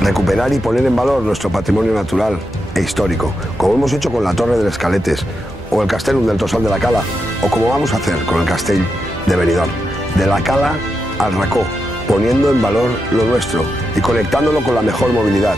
recuperar y poner en valor nuestro patrimonio natural e histórico, como hemos hecho con la Torre del Escaletes o el Castellum del Tosal de la Cala, o como vamos a hacer con el Castell de Benidorm, de la Cala al Racó, poniendo en valor lo nuestro y conectándolo con la mejor movilidad,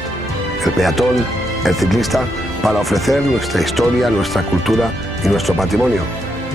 el peatón, el ciclista, para ofrecer nuestra historia, nuestra cultura y nuestro patrimonio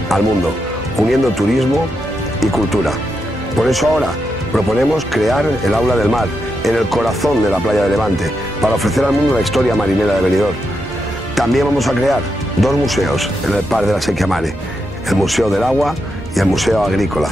al mundo, uniendo turismo y cultura. Por eso ahora proponemos crear el Aula del Mar, en el corazón de la playa de Levante, para ofrecer al mundo la historia marinera de Benidorm. También vamos a crear dos museos en el Par de la Sequia Mare, el Museo del Agua y el Museo Agrícola,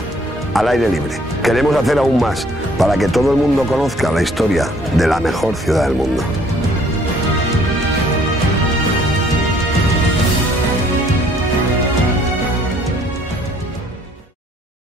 al aire libre. Queremos hacer aún más para que todo el mundo conozca la historia de la mejor ciudad del mundo.